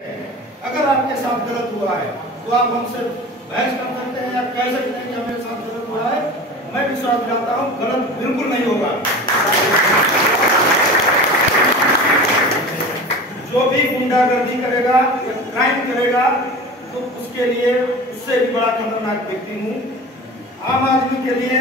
अगर आपके साथ गलत हुआ है तो आप हमसे बहस कर सकते हैं या कह सकते हैं कि मेरे साथ गलत हुआ है। मैं विश्वास दिलाता हूँ, गलत बिल्कुल नहीं होगा। जो भी गुंडागर्दी करेगा या क्राइम करेगा तो उसके लिए उससे भी बड़ा खतरनाक व्यक्ति हूँ। आम आदमी के लिए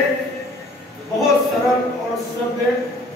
बहुत सरल और सभ्य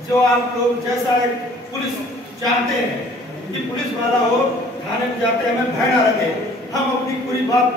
जो आप लोग जैसा एक पुलिस चाहते हैं कि पुलिस वाला हो, थाने में जाते हमें भय ना रखे हम अपनी पूरी बात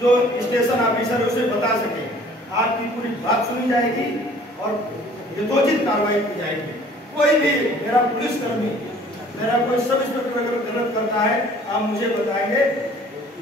जो स्टेशन ऑफिसर है उसे बता सके। आपकी पूरी बात सुनी जाएगी और यथोचित कार्रवाई की जाएगी। कोई भी मेरा पुलिस कर्मी, मेरा कोई सब इंस्पेक्टर अगर गलत करता है, आप मुझे बताएँगे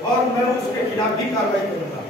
और मैं उसके खिलाफ भी कार्रवाई करूँगा।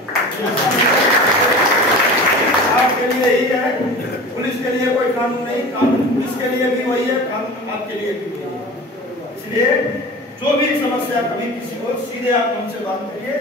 आपके लिए ही है, पुलिस के लिए कोई कानून नहीं, कानून पुलिस के लिए भी वही है कानून आपके लिए भी वही है इसलिए जो भी समस्या कभी किसी को, सीधे आप हमसे बात करिए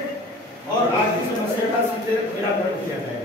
और आपकी समस्या का सीधे निराकरण किया जाए